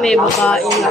may babae na.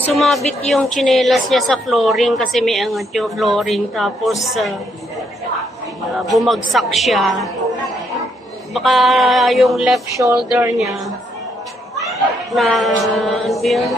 Sumabit yung chinelas niya sa flooring kasi may angat yung flooring. Tapos, ah, ah, bumagsak siya. Baka yung left shoulder niya na, ano yun?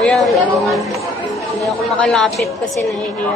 Ayan, um, makalapit kasi nahihiya.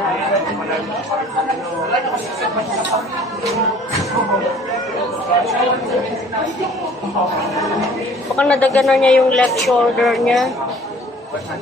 Baka nadaganan niya yung left shoulder niya.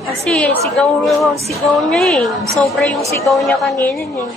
Kasi sigaw, sigaw niya eh. Sobra yung sigaw niya kanina eh.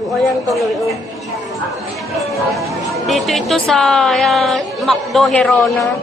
O, ayan tuloy. Oh. Dito ito sa ah, Macdo Herona.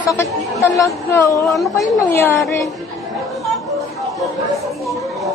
Sakit talaga. Oh. Ano kayo nangyari?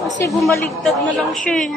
Kasi bumaligtad na lang siya eh.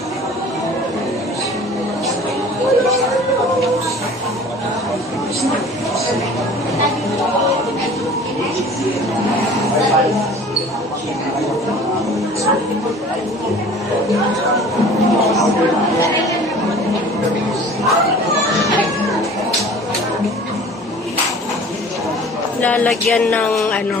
Lalagyan ng ano,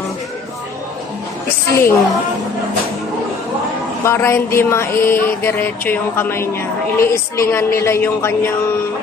sling. Para hindi maidiretso yung kamay niya. Iliislingan nila yung kanyang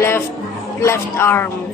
left left arm.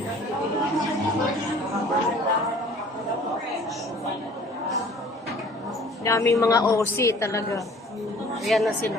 Daming mga OC talaga. Ayan na sila.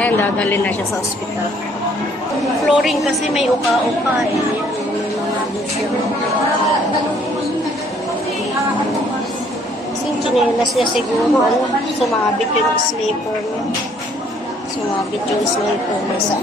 Ayan, dadalhin na siya sa ospital. Flooring kasi may uka-uka eh. May mga siya. Kasi yung chinelas niya siguro, ano, sumabit yung sleeper niya. Sumabit yung sleeper niya sa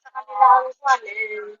sa kanila ang kwan eh.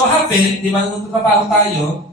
So happen, di ba, nung nagpapaho tayo,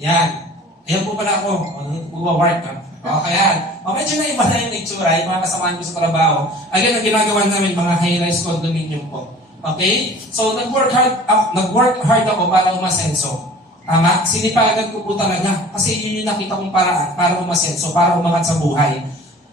yan. Ayan po pala ako, nagwa-work. ha? O, kaya, o, medyo na iba na yung itsura, yung mga kasamahan ko sa trabaho. Again, ang ginagawa namin, mga high-rise condominium po. Okay? So, nag-work hard, ako, nag-work hard ako para umasenso. Tama? Sinipagan ko po talaga. Kasi yun yung nakita kong paraan para umasenso, para umangat sa buhay.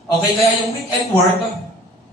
Okay, kaya yung weekend work,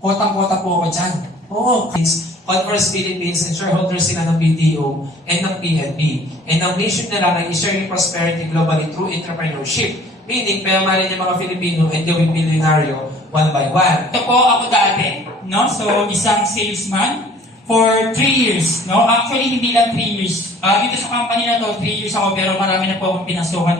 kotang-kota po ako dyan. Oo, please. Converse Philippines and shareholders sila ng BDO and ng PNP. And ang mission nila ay i-sharing prosperity globally through entrepreneurship. Meaning, payamanin yung mga Filipino and gawing milyonaryo one by one. Ito po ako dati, no? So, isang salesman for three years, no? Actually, hindi lang three years. Ah, dito sa company na to, three years ako, pero marami na po akong pinasukan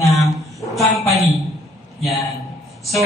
ng company. Yan. So,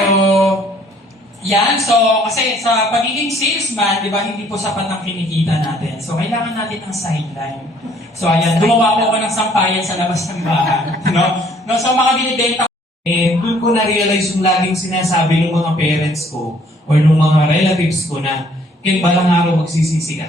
yan. So, kasi sa pagiging salesman, di ba, hindi po sapat ang kinikita natin. So, kailangan natin ang sideline. So, ayan. Gumawa po ako ng sampayan sa labas ng bahay. No? no so, mga binibenta Eh, doon ko na-realize yung laging sinasabi ng mga parents ko or ng mga relatives ko na kaya balang araw magsisisi ka.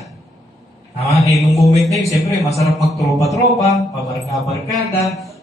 Tama? Eh, nung moment na yun, siyempre, masarap magtropa-tropa, pabarka-barkada,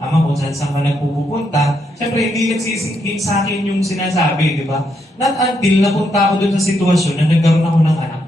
ama kung saan saan ka nagpupunta. Siyempre, hindi nagsisingkin sa akin yung sinasabi, di ba? Not until napunta ako doon sa sitwasyon na nagkaroon ako ng anak.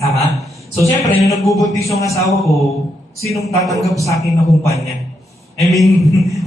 Tama? So, siyempre, nung nagbubuntis yung asawa ko, sinong tatanggap sa akin na kumpanya? I mean,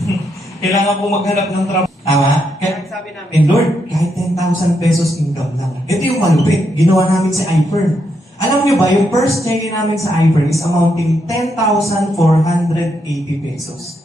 kailangan po maghanap ng trabaho. Tama? Kaya sabi namin, Lord, kahit 10,000 pesos income lang. Ito yung malupit. Ginawa namin sa iPhone. Alam nyo ba, yung first check namin sa iPhone is amounting 10,480 pesos.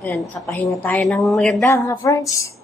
Ayan, nakapahinga tayo ng maganda mga friends.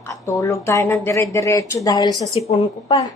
Makatulog tayo ng dire-diretso dahil sa sipon ko pa.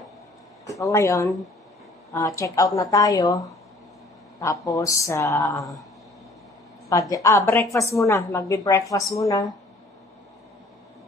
So ngayon, ah, check out na tayo. Tapos, ah, pad- ah, breakfast muna. Magbe-breakfast muna.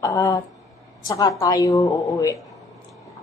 At saka tayo uuwi.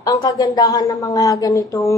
Ang kagandahan ng mga ganitong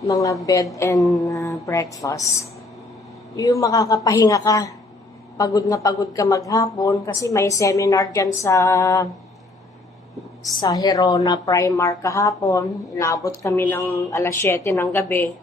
mga bed and ah, breakfast, yung makakapahinga ka pagod na pagod ka maghapon kasi may seminar dyan sa sa Herona Primark kahapon. Inabot kami ng alas 7 ng gabi.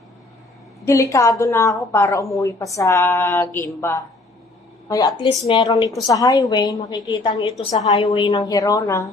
Delikado na ako para umuwi pa sa Gimba. Kaya at least meron ito sa highway. Makikita niyo ito sa highway ng Herona.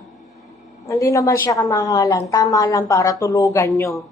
Hindi naman siya kamahalan. Tama lang para tulugan nyo.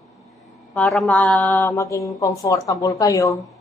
Para ma maging comfortable kayo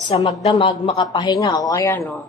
sa magdamag, makapahinga. O ayan o.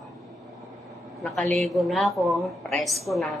Nakaligo na ako. Presko na.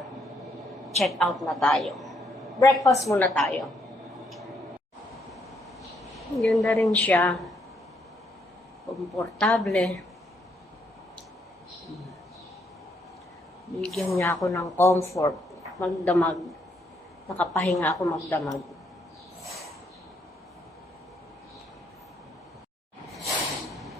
Check out na tayo. Breakfast muna tayo. Ganda rin siya. Komportable. Bigyan niya ako ng comfort. Magdamag. Nakapahinga ako magdamag.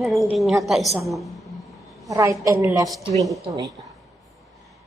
Meron din yata isang right and left wing ito eh.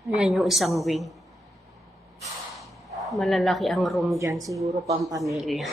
Ayan yung isang wing. Malalaki ang room dyan, siguro pang pamilya.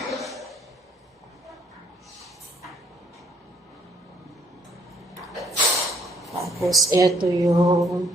Tapos ito yung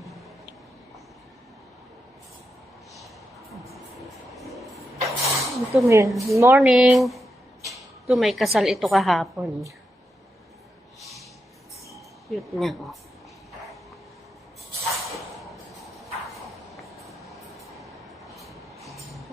ito may morning. Ito may kasal ito kahapon. Cute niya, oh.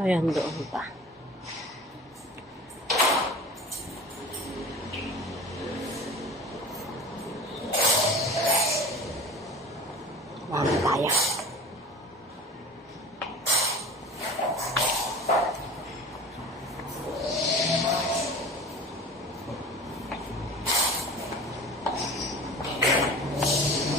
Ayan, doon pa. Mami tayo.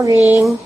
Morning.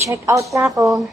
Check out na ako.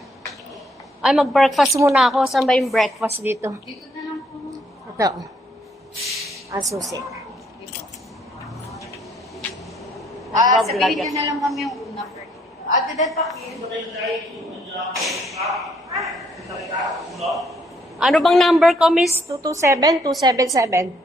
Ay, mag-breakfast muna ako. Saan ba yung breakfast dito? Dito na lang po. Ito. Ang susi. Ah, sabihin niyo na lang kami yung number. Ah, dadat pa. Ano bang number ko, miss? 227? 277?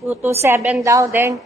227 daw din.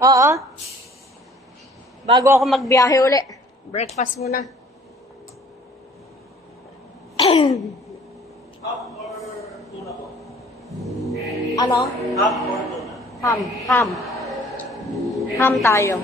Oo. Bago ako magbiyahe uli. Breakfast muna. ano? Ham. Ham. Ham tayo.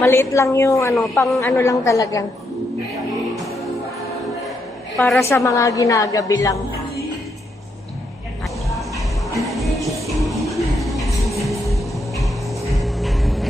Maliit lang yung ano, pang ano lang talaga. Para sa mga ginagabi lang.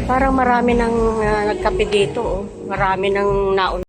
Parang marami nang ah, nagkape dito, oh. Marami nang naun.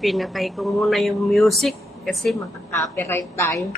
Pinatay ko muna yung music kasi makaka-copyright tayo.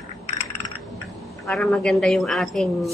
Para maganda yung ating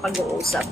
pag-uusap.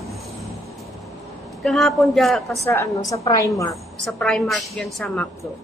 Kahapon dyan ka sa, ano, sa Primark. Sa Primark dyan sa McDo.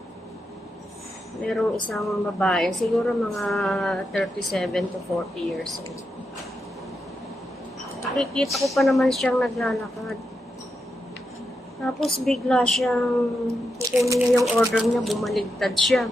Merong isang babae, siguro mga 37 to 40 years old. Nakikita ko pa naman siyang naglalakad. Tapos bigla siyang kukunin niya yung order niya, bumaligtad siya.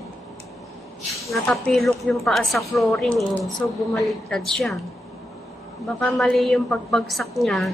Nakapilok yung paa sa flooring eh, so bumaligtad siya. Baka mali yung pagbagsak niya.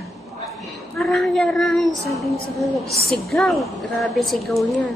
Aray, aray, sabi sa kanya. Sigaw. Grabe sigaw niya.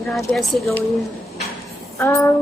Grabe ang sigaw niya. Ang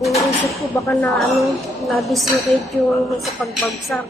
iniisip ko baka na ano, na-dislocate yung sa pagbagsak.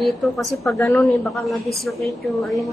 Dito kasi pag ganun eh, baka na-dislocate yung ano.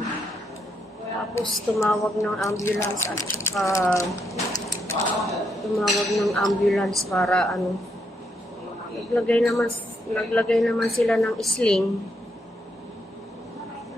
Tapos tumawag ng ambulance at saka tumawag ng ambulance para ano. Naglagay naman naglagay naman sila ng sling.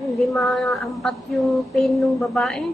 Hindi maampat yung pain ng babae.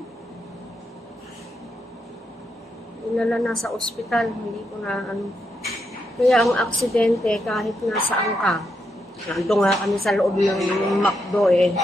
Inala na sa ospital, hindi ko na ano. Kaya ang aksidente kahit nasaan ka, nandun nga kami sa loob ng McDo eh.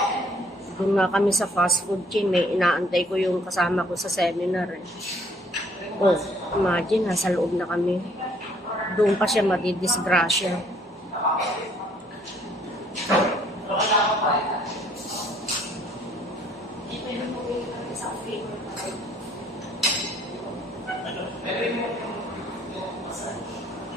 Doon nga kami sa fast food chain, may inaantay ko yung kasama ko sa seminar eh. Oh, imagine, nasa loob na kami. Doon pa siya madidisgrasya.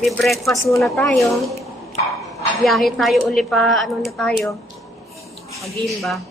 Kaya bi-breakfast muna tayo. Biyahe tayo uli pa, ano na tayo, Magimba.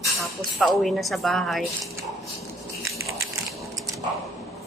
Tapos pauwi na sa bahay.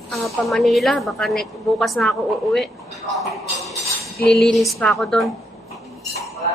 Ah, pa Manila, baka next, bukas na ako uuwi. Lilinis pa ako doon.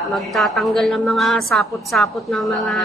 Magtatanggal ng mga sapot-sapot ng mga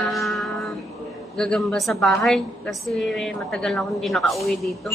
gagamba sa bahay. Kasi matagal na akong hindi nakauwi dito.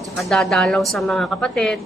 Tsaka dadalaw sa mga kapatid.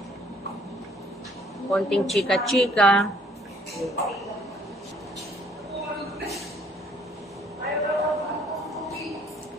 Konting chika-chika.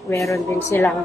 Meron din silang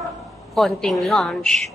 konting lunch.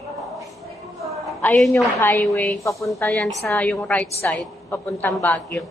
Ayun yung highway, papunta yan sa yung right side, papuntang Baguio.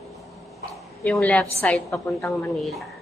Yung left side, papuntang Manila.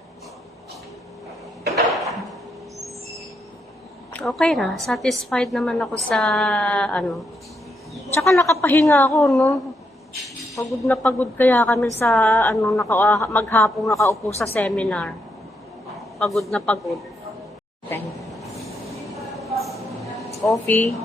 Okay na, satisfied naman ako sa ano. Tsaka nakapahinga ako, no? Pagod na pagod kaya kami sa ano naka, maghapong nakaupo sa seminar. Pagod na pagod. Okay. Coffee,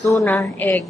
tuna, egg.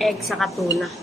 Egg sa tuna.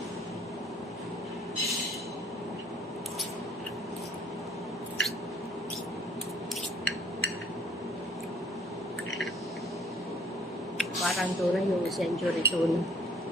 Parang tuna yung century tuna.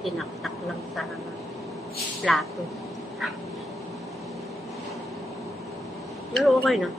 Tinaktak lang sa plato. Pero okay na.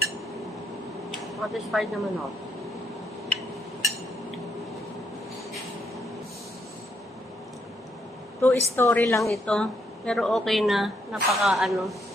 Satisfied naman ako. Two story lang ito. Pero okay na. Napaka ano.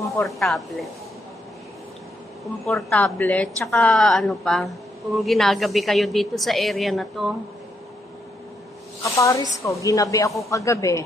Komportable komportable, tsaka ano pa, kung ginagabi kayo dito sa area na to, kaparis ko, ginabi ako kagabi,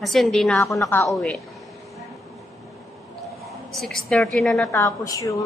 kasi hindi na ako nakauwi. 6.30 na natapos yung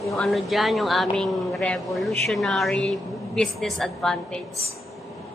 yung ano dyan, yung aming revolutionary business advantage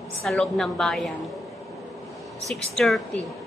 sa loob ng bayan. 6.30.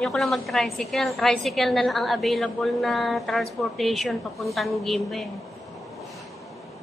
Ayoko na mag-tricycle. Tricycle na lang ang available na transportation papuntang Gimbe.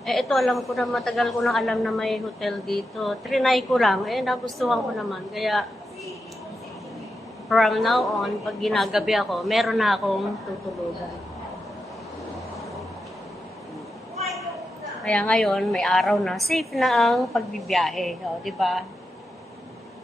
Eh, ito alam ko na, matagal ko na alam na may hotel dito. Trinay ko lang. Eh, nagustuhan ko naman. Kaya, from now on, pag ginagabi ako, meron na akong tutulugan. Kaya ngayon, may araw na, safe na ang pagbibiyahe. O, di ba?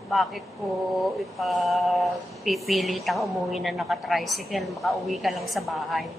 Bakit po ipagpipilitang umuwi na naka-tricycle, makauwi ka lang sa bahay.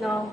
No?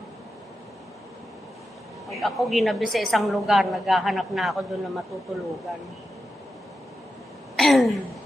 Pag ako ginabi sa isang lugar, naghahanap na ako doon na matutulugan.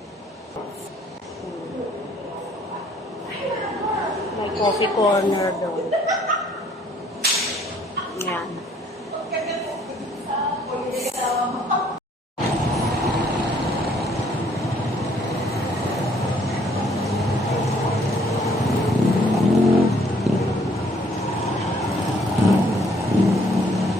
May coffee corner doon. Yan.